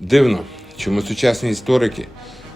Дивно, чому сучасні історики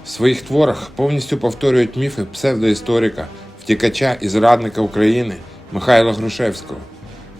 в своїх творах повністю повторюють міфи псевдоісторика, втікача і зрадника України Михайла Грушевського,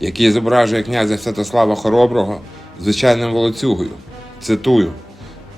який зображує князя Святослава Хороброго звичайним волоцюгою. Цитую: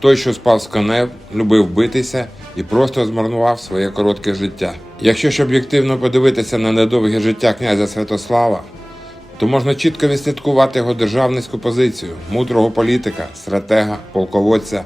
той, що спав з конем, любив битися і просто змарнував своє коротке життя. Якщо ж об'єктивно подивитися на недовге життя князя Святослава, то можна чітко відслідкувати його державницьку позицію мудрого політика, стратега, полководця,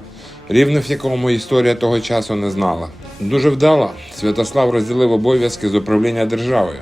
рівних якому історія того часу не знала. Дуже вдало Святослав розділив обов'язки з управління державою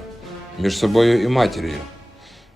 між собою і матір'ю,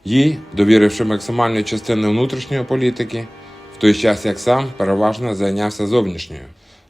їй довіривши максимальну частину внутрішньої політики, в той час як сам переважно зайнявся зовнішньою.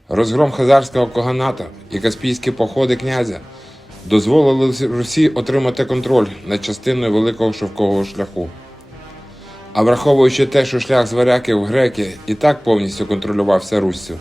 Розгром хазарського коганата і каспійські походи князя дозволили Русі отримати контроль над частиною великого шовкового шляху. А враховуючи те, що шлях з варяків в греки і так повністю контролювався Руссю,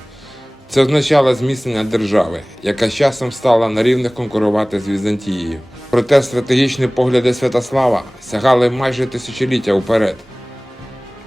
це означало зміцнення держави, яка з часом стала на рівних конкурувати з Візантією. Проте стратегічні погляди Святослава сягали майже тисячоліття уперед.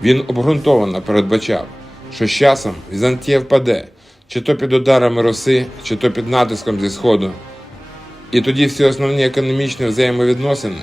Він обґрунтовано передбачав, що з часом Візантія впаде, чи то під ударами Руси, чи то під натиском зі Сходу. І тоді всі основні економічні взаємовідносини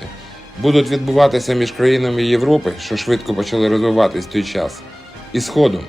будуть відбуватися між країнами Європи, що швидко почали розвиватись в той час, і Сходом.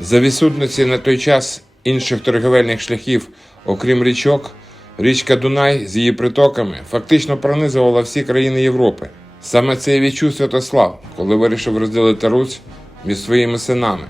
За відсутності на той час інших торговельних шляхів, окрім річок, річка Дунай з її притоками фактично пронизувала всі країни Європи. Саме це і відчув Святослав, коли вирішив розділити Русь між своїми синами,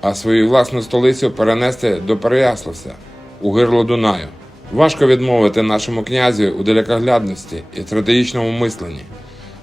а свою власну столицю перенести до Переяславця у гирло Дунаю. Важко відмовити нашому князю у далекоглядності і стратегічному мисленні,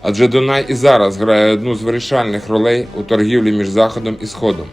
адже Дунай і зараз грає одну з вирішальних ролей у торгівлі між Заходом і Сходом.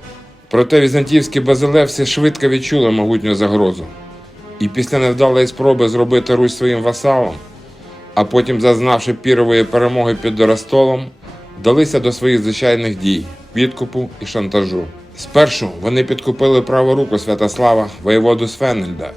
Проте візантівські базилевси швидко відчули могутню загрозу. І після невдалої спроби зробити Русь своїм васалом, а потім, зазнавши пірової перемоги під Доростолом, вдалися до своїх звичайних дій підкупу і шантажу. Спершу вони підкупили праву руку Святослава, воєводу Свенельда,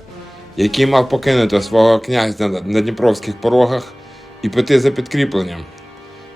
який мав покинути свого князя на Дніпровських порогах і піти за підкріпленням,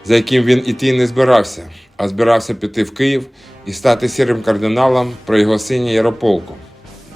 за яким він іти не збирався, а збирався піти в Київ і стати сірим кардиналом при його сині Ярополку.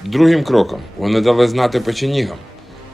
Другим кроком вони дали знати печенігам,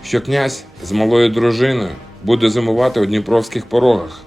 що князь з малою дружиною буде зимувати у Дніпровських порогах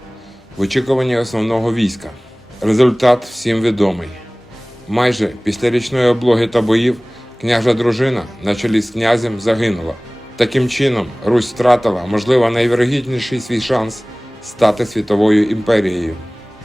в очікуванні основного війська. Результат всім відомий. Майже після річної облоги та боїв княжа дружина на чолі з князем загинула. Таким чином, Русь втратила, можливо, найвірогідніший свій шанс стати світовою імперією.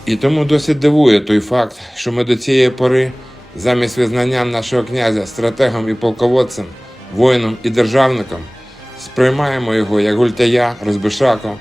І тому досить дивує той факт, що ми до цієї пори, замість визнання нашого князя стратегом і полководцем, воїном і державником, сприймаємо його як гультая, розбишако,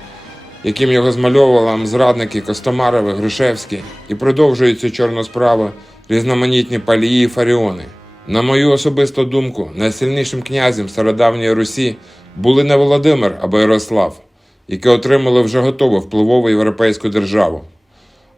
яким його змальовували зрадники Костомарови, Грушевські і продовжують цю чорну справу різноманітні палії і фаріони. На мою особисту думку, найсильнішим князем стародавньої Русі були не Володимир або Ярослав, які отримали вже готову впливову європейську державу.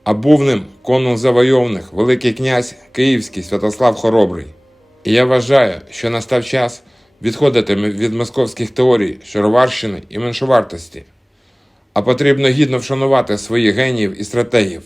А був ним конул-завойовник, Великий князь Київський Святослав Хоробрий. І я вважаю, що настав час відходити від московських теорій Шароварщини і меншовартості, а потрібно гідно вшанувати своїх геніїв і стратегів,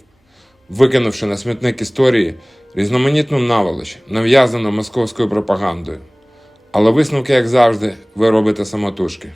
викинувши на смітник історії різноманітну наволоч, нав'язану московською пропагандою. Але висновки, як завжди, ви робите самотужки.